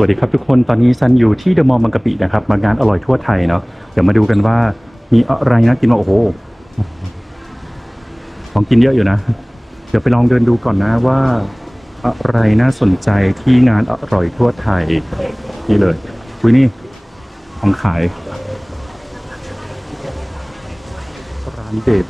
วัสดีครับทุกคนตอนนี้ซันอยู่ที่เดอะมอลล์บางกะปินะครับมางานอร่อยทั่วไทยเนาะเดี๋ยวมาดูกันว่ามีอะไรนะกินมาโอ้โหของกินเยอะอยู่นะ เดี๋ยวไปลองเดินดูก่อนนะว่าอะไรน่าสนใจที่งานอร่อยทั่วไทย นี่เลยอุ้ยนี่ของขายร้านเด็ด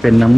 เป็นน้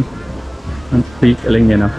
ำน้ำพริกอะไรเงี้ยเนาะ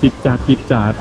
จิบจาดจิบจาด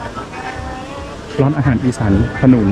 ร้านอาหารอีสานขนุน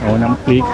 เอาน้ำพริก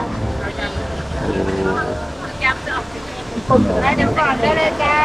ได้เดี๋ยวก่อนได้เลยจ้า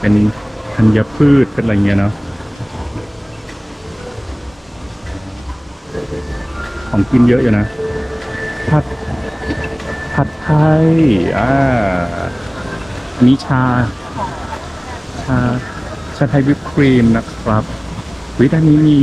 เป็นธัญพืชเป็นอะไรเงี้ยเนาะของกินเยอะอยู่นะ ผัด ผัดไทย อ่าอันนี้ชา ชา ชาไทยวิปครีมนะครับ วิด้านนี้มี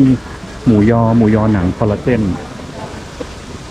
หมูยอหมูยอหนังคอลลาเจน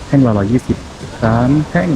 แท่งละร้อยยี่สิบสามแท่ง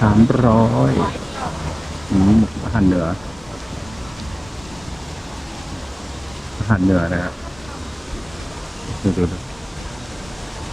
สามร้อยอืมอาหารเหนือ อาหารเหนือนะครับดูดูดู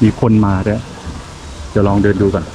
มีคนมาด้วยเดี๋ยวลองเดินดูก่อน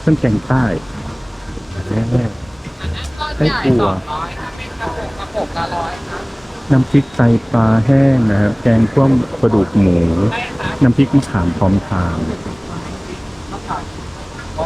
เครื่องแกงใต้แน่ๆไส้กัว น้ำพริกไตปลาแห้งนะครับแกงข้วมกระดูกหมู น้ำพริกมะขามพร้อมทาน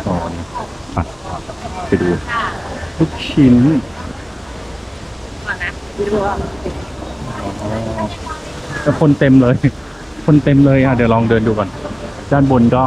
ตอนอะไปดูลูกชิ้นคนเต็มเลย คนเต็มเลยอะเดี๋ยวลองเดินดูก่อน ด้านบนก็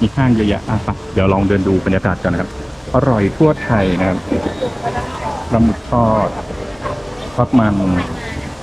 มีห้างเยอะแยะอะไปเดี๋ยวลองเดินดูบรรยากาศกันนะครับ อร่อยทั่วไทยนะครับปลาหมึกทอด ทอดมัน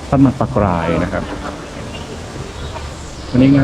ทอดมันปลากรายนะครับอันนี้ไง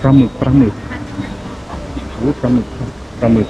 ปลาหมึกปลาหมึกโอ้ปลาหมึกปลาหมึก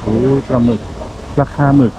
โอ้ปลาหมึก ราคาหมึก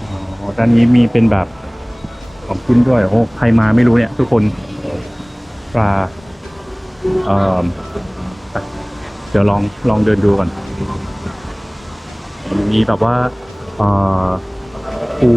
อ๋อด้านนี้มีเป็นแบบของกินด้วย โอ้ใครมาไม่รู้เนี่ย ทุกคนปลาเเดี๋ยวลองลองเดินดูก่อน มีแบบว่าปู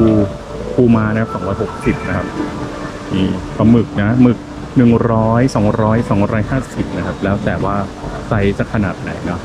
ปูมานะสองร้อยหกสิบนะครับมีปลาหมึกนะหมึกหนึ่งร้อยสองร้อยสองร้อยห้าสิบนะครับ แล้วแต่ว่าไซส์จะขนาดไหนเนาะ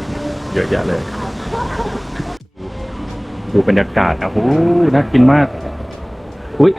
เยอะแยะเลย ดูบรรยากาศนะโอ้โหน่ากินมาก อุ้ย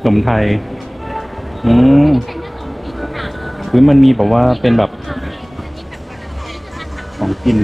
ขนมไทย อืมคือมันมีแบบว่าเป็นแบบของกิน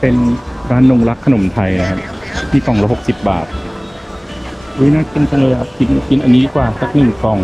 เป็นร้านนงรักขนมไทยนะครับที่กล่องละหกสิบบาทอุ้ยน่ากินจังเลยอะกินกินอันนี้ดีกว่าสักหนึ่งกล่อง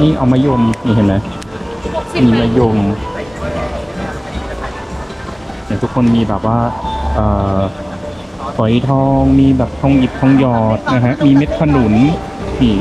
นี่เอามายมนี่เห็นไหมมีมายมเนี่ยทุกคนมีแบบว่าเอ่อฝอยทองมีแบบทองหยิบทองหยอดนะฮะมีเม็ดขนุนนี่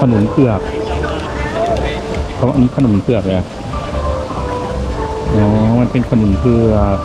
ขนุนเผือกเพราะอันนี้ขนุนเผือกเลยอะอ๋อมันเป็นขนุนเผือก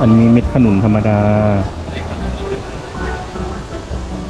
อันนี้เม็ดขนุนธรรมดา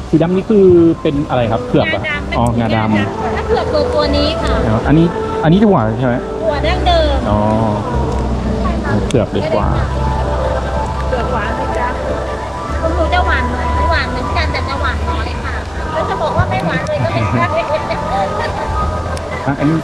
สีดำนี่คือเป็นอะไรครับเผือกเหรอะอ๋องาดถ้าเผือกตัวตัวนี้ค่ะำอ๋ออันนี้อันนี้ถั่วใช่ไหมตัวดั้งเดิมอ๋อเผือกดีกว่า เผือกหวานไหมจ๊ะคุณหนูจะหวานน้อยหวานเหมือนกันแต่จะหวานน้อยค่ะแล้วจะบอกว่าไม่หวานเลยก็ไม่ใช่อะอันนี้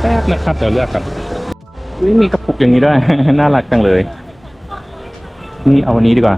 แป๊บนะครับเดี๋ยวเลือกกันอุ้ยมีกระปุกอย่างนี้ด้วย น่ารักจังเลย นี่เอาอันนี้ดีกว่า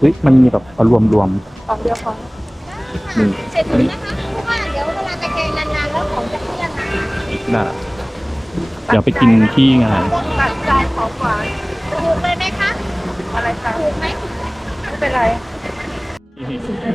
อุ้ยมันมีแบบเอารวมรวมของเดียวของๆนี่เสร็จแล้วนะคะเพราะว่าเดี๋ยวเวลาตะแกรงนานๆแล้วของจะเปื้อนนะน่าเดี๋ยวไปกินที่งานตัดใจของหวานถูกเลยไหมคะอะไรคะถูกไหมไม่เป็นไร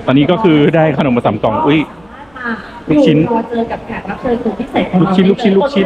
ตอนนี้ก็คือได้ขนมมาสามกล่อง อุ้ย ลูกชิ้น รอเจอกับแขกรับเชิญสุดพิเศษของลูกชิ้นลูกชิ้นลูกชิ้น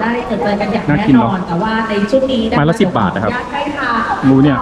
ได้เจอเจอกันอย่างน่าแน่กินนเนออะน แต่ว่าในชุดนี้นคไม้ละ10บาทนะครับขออญาตให้ค่ะหมูเนี่ย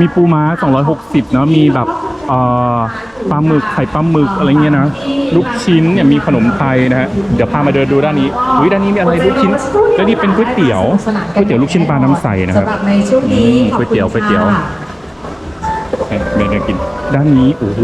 มีปูม้า 260เนอะมีแบบเอ่อปลาหมึกไข่ปลาหมึกอะไรเงี้ยนะลูกชิ้นเนี่ยมีขนมไทยนะฮะเดี๋ยวพามาเดินดูด้านนี้อุ้ยด้านนี้มีอะไรลูกชิ้นแล้วนี่เป็นก๋วยเตี๋ยวก๋วยเตี๋ยวลูกชิ้นปลาน้ำใสนะครับ สำหรับในช่วงนี้อืมขอบก๋วยเตี๋ยวคุณก๋วยเตี๋ยวค่ะเอ้ยเดี๋ยวเดี๋ยวกิน ด้านนี้โอ้โห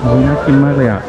โอ้ยน่ากินมากเลยอะ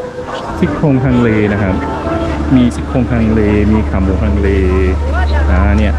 ซี่โครงฮังเลนะครับ มีซี่โครงฮังเล มีขาหมูฮังเลอ่าเนี่ย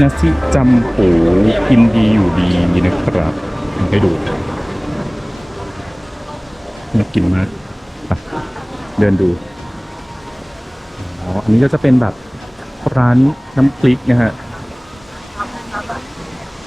นาซิจำปูกินดีอยู่ดีนะครับให้ดูน่ากินมากเดินดูอ๋ออันนี้ก็จะเป็นแบบร้านน้ำพริกนะฮะ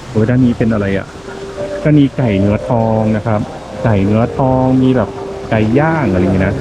โอ้ด้านนี้เป็นอะไรอะก็มีไก่เนื้อทองนะครับ ไก่เนื้อทองมีแบบไก่ย่างอะไรอย่างเงี้ยนะ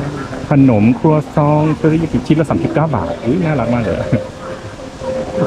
นมครัวซองซื้อชิ้นละสามสิบเก้าบาทอุ้ยน่ารักมากเลย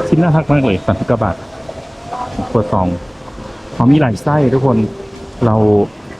ชิ้นน่ารักมากเลยสามสิบเก้าบาทครัวซองเขามีหลายไส้ทุกคนเรา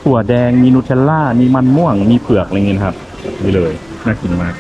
ถั่วแดงมีนูเทลล่ามีมันม่วงมีเผือกอะไรเงี้ยครับนี่เลยน่ากินมาก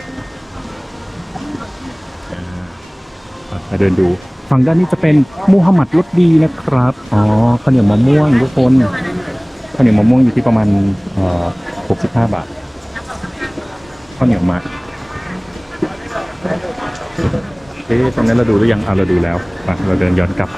มาเดินดูฝั่งด้านนี้จะเป็นมูฮัมหมัดรสดีนะครับ อ๋อข้าวเหนียวมะม่วงทุกคนข้าวเหนียวมะม่วงอยู่ที่ประมาณเอ่อ65บาท ข้าวเหนียวมะเอ๊ะตรงนั้นเราดูหรือยังอะเราดูแล้วไปเราเดินย้อนกลับ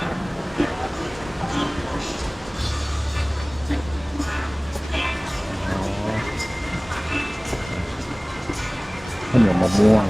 ข้าวเหนียวมะม่วง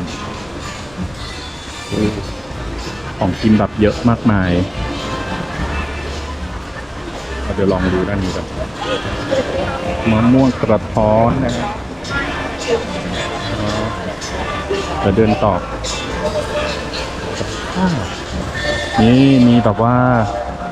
ของกินแบบเยอะมากมายเราเดี๋ยวลองดูด้านนี้กันมะม่วงกระท้อนนะฮะอ๋ ยวเดินต่อ นี่มีแบบว่า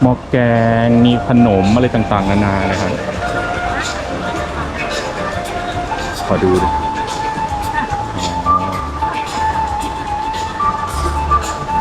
หม้อแกง มีขนมอะไรต่างๆ นานานะครับ ขอดูดิ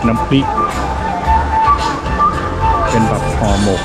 น้ำพริก เป็นแบบห่อหมก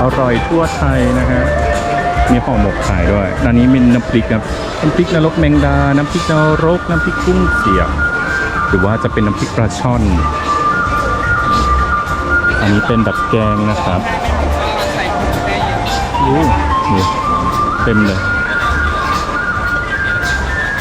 อร่อยทั่วไทยนะฮะ มีห่อหมกขายด้วยอันนี้มีน้ำพริกครับน้ำพริกนรกแมงดา น้ำพริกนรก น้ำพริกกุ้งเสียบ หรือว่าจะเป็นน้ำพริกปลาช่อน อันนี้เป็นแบบแกงนะครับอู้นี่เต็มเลย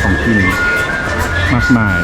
ของกินมากมาย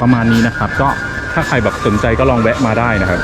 ประมาณนี้นะครับ ก็ถ้าใครแบบสนใจก็ลองแวะมาได้นะครับ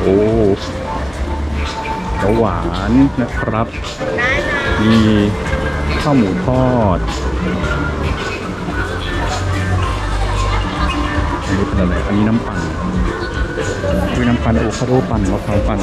โอ้หวานนะครับ มีข้าวหมูทอด อันนี้เป็นอะไร อันนี้น้ำปั่นคือน้ำปั่นอะโวคาโดปั่นมะพร้าวปั่น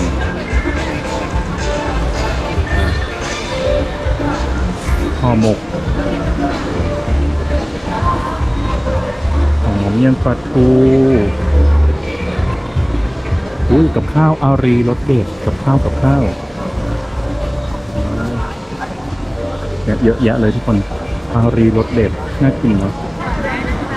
ห่อหมกหอมเมี่ยงปลาทู อุ้ยกับข้าวอารีรสเด็ดกับข้าวกับข้าวเยเยอะแยะเลยทุกคนอารีรสเด็ดน่ากินเนาะ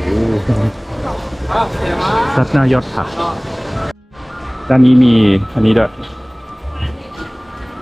โอ้รัดหน้ายอดผักด้านนี้มีอันนี้ด้วย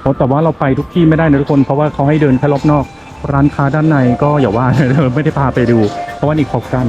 โอ้แต่ว่าเราไปทุกที่ไม่ได้นะทุกคน เพราะว่าเขาให้เดินแค่รอบนอก ร้านค้าด้านในก็อย่าว่าเลยไม่ได้พาไปดู เพราะว่านี่เขากั้น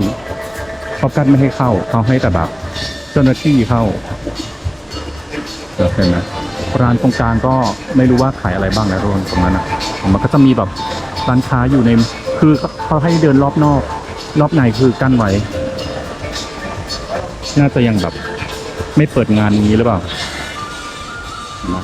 เขากั้นไม่ให้เข้าเขาให้แต่แบบ เจ้าหน้าที่เข้าเห็นไหมร้านตรงกลางก็ไม่รู้ว่าขายอะไรบ้างนะทุกคนตรงนั้นนะมันก็จะมีแบบร้านค้าอยู่ใน คือเขาให้เดินรอบนอก รอบในคือกั้นไว้ น่าจะยังแบบ ไม่เปิดงานนี้หรือเปล่านะ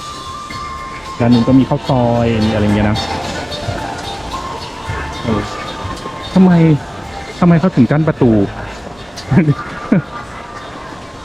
ร้านนู้นก็มีข้าวซอยมีอะไรเงี้ยนะทำไมทำไมเขาถึงกั้นประตู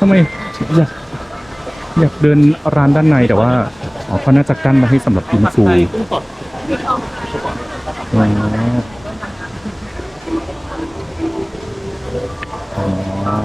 ำไมอยากอยากเดินร้านด้านในแต่ว่าอ๋อเขาน่าจะกั้นมาให้สำหรับอินฟูอ๋ออ๋อ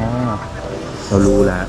เรารู้แล้ว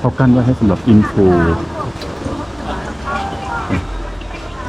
เขากั้นไว้ให้สำหรับอินฟู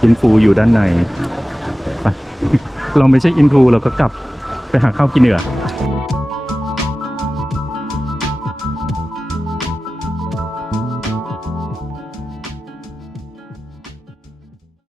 อินฟูอยู่ด้านในไปเราไม่ใช่อินฟูเราก็กลับไปหาข้าวกินเหนือ